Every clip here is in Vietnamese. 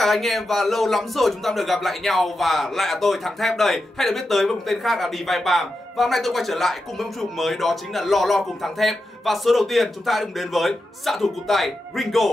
Cả anh em và lâu lắm rồi chúng ta được gặp lại nhau và lại là tôi thằng thép đây. Hay được biết tới với một tên khác là Divine Palm và hôm nay tôi quay trở lại cùng với một chụp mới đó chính là Lò Lò cùng thằng thép. Và số đầu tiên chúng ta hãy cùng đến với xạ thủ cụt tay Ringo.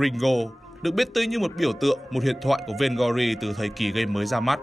Ringo được biết tới như một biểu tượng, một huyền thoại của Vengori từ thời kỳ game mới ra mắt.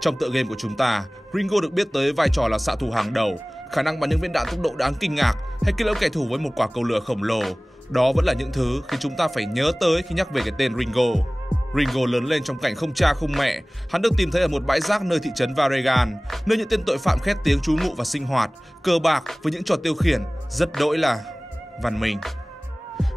Trong tựa game của chúng ta, Ringo được biết tới vai trò là xạ thủ hàng đầu, khả năng bắn những viên đạn tốc độ đáng kinh ngạc hay kết liễu kẻ thủ với một quả cầu lửa khổng lồ. Đó vẫn là những thứ khiến chúng ta phải nhớ tới khi nhắc về cái tên Ringo. Ringo lớn lên trong cảnh không cha không mẹ. Hắn được tìm thấy ở một bãi rác nơi thị trấn Varegan, nơi những tên tội phạm khét tiếng trú ngụ và sinh hoạt, cờ bạc với những trò tiêu khiển rất đỗi là văn minh.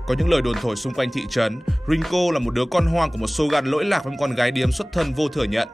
Có những lời đồn thổi xung quanh thị trấn, Ringo là một đứa con hoang của một sogan lỗi lạc với một con gái điếm xuất thân vô thừa nhận.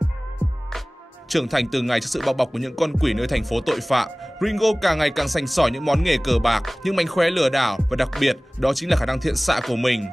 Trưởng thành từ ngày trước sự bao bọc của những con quỷ nơi thành phố tội phạm, Ringo càng ngày càng sành sỏi những món nghề cờ bạc, những mánh khóe lừa đảo và đặc biệt đó chính là khả năng thiện xạ của mình.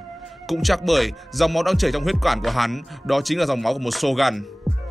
Cũng chắc bởi dòng máu đang chảy trong huyết quản của hắn, đó chính là dòng máu của một Shogun.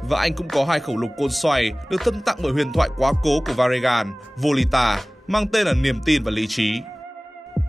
Và anh cũng có hai khẩu lục côn xoay được tân tặng bởi huyền thoại quá cố của Varegan, Volita, mang tên là niềm tin và lý trí.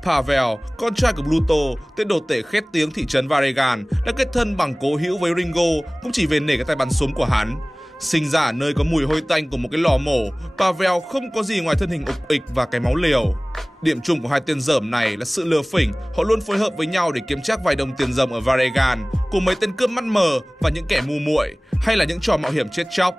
Pavel, con trai của Pluto, tên đồ tể khét tiếng thị trấn Varegan, đã kết thân bằng cố hữu với Ringo, cũng chỉ về nể cái tay bắn súng của hắn. Sinh ra ở nơi có mùi hôi tanh của một cái lò mổ, Pavel không có gì ngoài thân hình ục ịch và cái máu liều. Điểm chung của hai tên dởm này là sự lừa phỉnh, họ luôn phối hợp với nhau để kiếm chắc vài đồng tiền rồng ở Varegan, cùng mấy tên cướp mắt mờ và những kẻ mù muội, hay là những trò mạo hiểm chết chóc.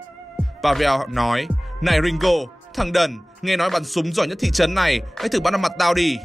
Pavel nói, này Ringo, thằng đần, nghe nói bắn súng giỏi nhất thị trấn này, hãy thử bắn vào mặt tao đi.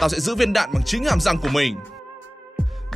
Tao sẽ giữ viên đạn bằng chính hàm răng của mình.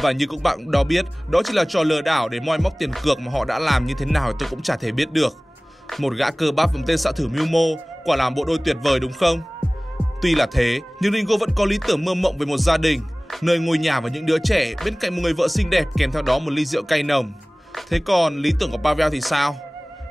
Và như các bạn đó biết, đó chỉ là trò lừa đảo để moi móc tiền cược mà họ đã làm như thế nào tôi cũng chả thể biết được. Một gã cơ bắp với tên xạ thử mưu quả làm bộ đôi tuyệt vời đúng không? Tuy là thế, nhưng Ringo vẫn có lý tưởng mơ mộng về một gia đình, nơi ngôi nhà và những đứa trẻ bên cạnh một người vợ xinh đẹp kèm theo đó một ly rượu cay nồng. Thế còn lý tưởng của Pavel thì sao?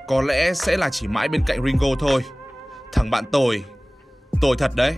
Có lẽ sẽ là chỉ mãi bên cạnh Ringo thôi. Thằng bạn tồi, tồi thật đấy.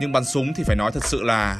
Nhưng bắn súng thì phải nói thật sự là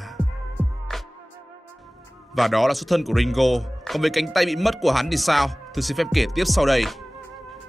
và đó là xuất thân của Ringo. Còn về cánh tay bị mất của hắn thì sao? Tôi xin phép kể tiếp sau đây.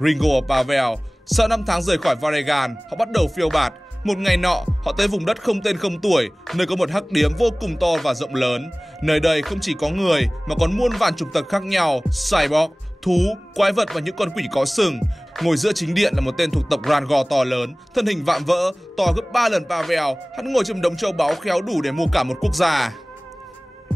Ringo và Pavel sợ năm tháng rời khỏi Varegan, họ bắt đầu phiêu bạt. Một ngày nọ, họ tới vùng đất không tên không tuổi, nơi có một hắc điếm vô cùng to và rộng lớn. Nơi đây không chỉ có người, mà còn muôn vàn chủng tộc khác nhau, cyborg, thú, quái vật và những con quỷ có sừng. Ngồi giữa chính điện là một tên thuộc tộc Rangor to lớn, thân hình vạm vỡ, to gấp 3 lần Pavel. Hắn ngồi trong đống châu báu khéo đủ để mua cả một quốc gia.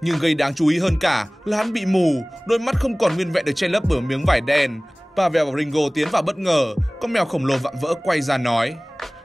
Nhưng gây đáng chú ý hơn cả là hắn bị mù, đôi mắt không còn nguyên vẹn được che lấp bởi miếng vải đen. Pavel và Ringo tiến vào bất ngờ, con mèo khổng lồ vạm vỡ quay ra nói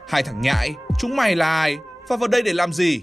Hai thằng nhãi, chúng mày là ai? Và vào đây để làm gì?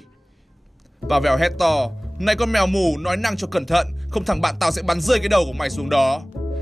Pavel hét to Này con mèo mù, nói năng cho cẩn thận Không thằng bạn tao sẽ bắn rơi cái đầu của mày xuống đó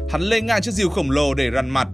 Hắn lên ngang chiếc diều khổng lồ để răn mặt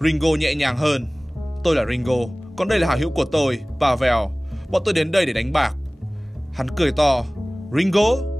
Ringo nhẹ nhàng hơn Tôi là Ringo, còn đây là hảo hữu của tôi, Pavel Bọn tôi đến đây để đánh bạc Hắn cười to Ringo?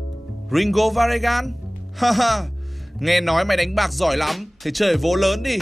Ringo Varegan? Haha, nghe nói mày đánh bạc giỏi lắm, thế chơi vố lớn đi.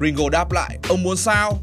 Ringo đáp lại, ông muốn sao?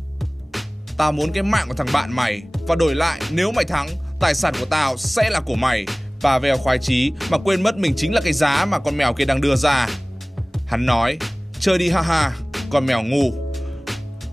Tao muốn cái mạng của thằng bạn mày, và đổi lại nếu mày thắng, tài sản của tao sẽ là của mày. Pavel khoái chí mà quên mất mình chính là cái giá mà con mèo kia đang đưa ra. Hắn nói, chơi đi haha, con mèo ngu.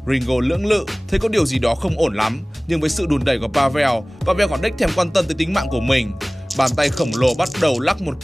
Ringo lưỡng lự, thấy có điều gì đó không ổn lắm, nhưng với sự đùn đẩy của Pavel, Pavel còn đích thèm quan tâm tới tính mạng của mình. Bàn tay khổng lồ bắt đầu lắc một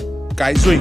cái duy.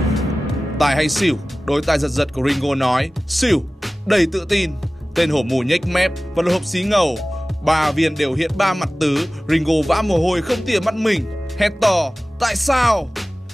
Tài hay xỉu Đối tài giật giật của Ringo nói Xỉu Đầy tự tin. Tên hổ mù nhếch mép và lột hộp xí ngầu. Ba viên đều hiện ba mặt tứ Ringo vã mồ hôi không tỉa mắt mình Hét to Tại sao?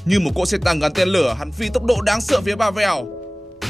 Như một cỗ xe tăng gắn tên lửa Hắn phi tốc độ đáng sợ phía ba vèo.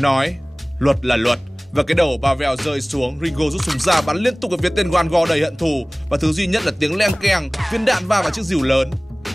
Nói Luật là luật. Và cái đầu Pavel rơi xuống, Ringo rút súng ra bắn liên tục về phía tên Van Go đầy hận thù. Và thứ duy nhất là tiếng leng keng, viên đạn va vào chiếc dìu lớn.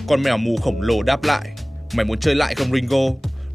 Con mèo mù khổng lồ đáp lại, Mày muốn chơi lại không Ringo?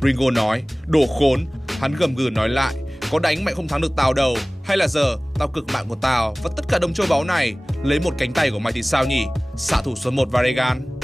Ringo nói, đồ khốn. Hắn gầm gừ nói lại, có đánh mày không thắng được tao đâu. Hay là giờ tao cực mạng của tao và tất cả đồng châu báu này lấy một cánh tay của mày thì sao nhỉ? Xạ thủ số 1 Varegan.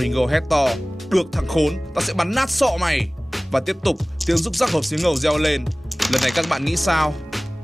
Ringo hét to, được thằng khốn, tao sẽ bắn nát sọ mày. Và tiếp tục tiếng rúc rắc hộp xíu ngầu reo lên. Lần này các bạn nghĩ sao?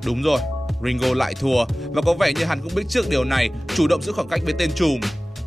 Đúng rồi, Ringo lại thua và có vẻ như hắn cũng biết trước điều này, chủ động giữ khoảng cách với tên trùm.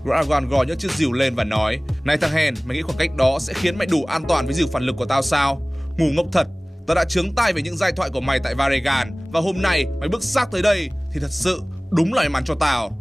Dragon gò những chiếc dìu lên và nói Này thằng hèn, mày nghĩ khoảng cách đó sẽ khiến mày đủ an toàn với dìu phản lực của tao sao? Ngủ ngốc thật, tao đã trướng tai về những giai thoại của mày tại Varegan Và hôm nay mày bước xác tới đây thì thật sự đúng là may mắn cho tao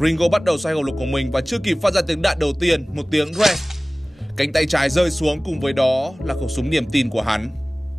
Ringo bắt đầu xoay hầu lục của mình và chưa kịp phát ra tiếng đạn đầu tiên, một tiếng rest Cánh tay trái rơi xuống cùng với đó là khẩu súng niềm tin của hắn.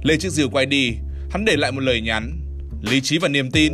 Lên chiếc diều quay đi, hắn để lại một lời nhắn. Lý trí và niềm tin,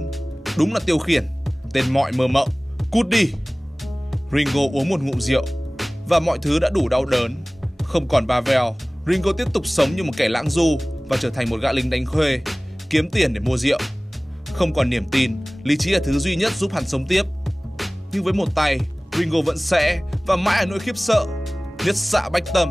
đúng là tiêu khiển, tên mọi mơ mộng, cút đi. Ringo uống một ngụm rượu và mọi thứ đã đủ đau đớn. Không còn Pavel, Ringo tiếp tục sống như một kẻ lãng du và trở thành một gã lính đánh thuê, kiếm tiền để mua rượu. Không còn niềm tin, lý trí là thứ duy nhất giúp hắn sống tiếp. Nhưng với một tay, Ringo vẫn sẽ và mãi ở nỗi khiếp sợ, nhất xạ bách tâm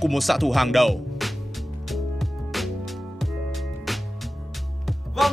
của một xạ thủ hàng đầu.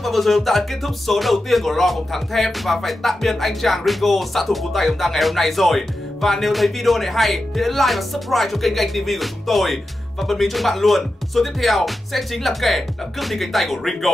Và vừa rồi chúng ta đã kết thúc số đầu tiên của Raw cùng thắng thép và phải tạm biệt anh chàng Ringo xạ thủ của tay chúng ta ngày hôm nay rồi. Và nếu thấy video này hay, thì hãy like và subscribe cho kênh Ganh TV của chúng tôi và bật mí cho bạn luôn. Số tiếp theo sẽ chính là kẻ đã cướp đi cánh tay của Ringo.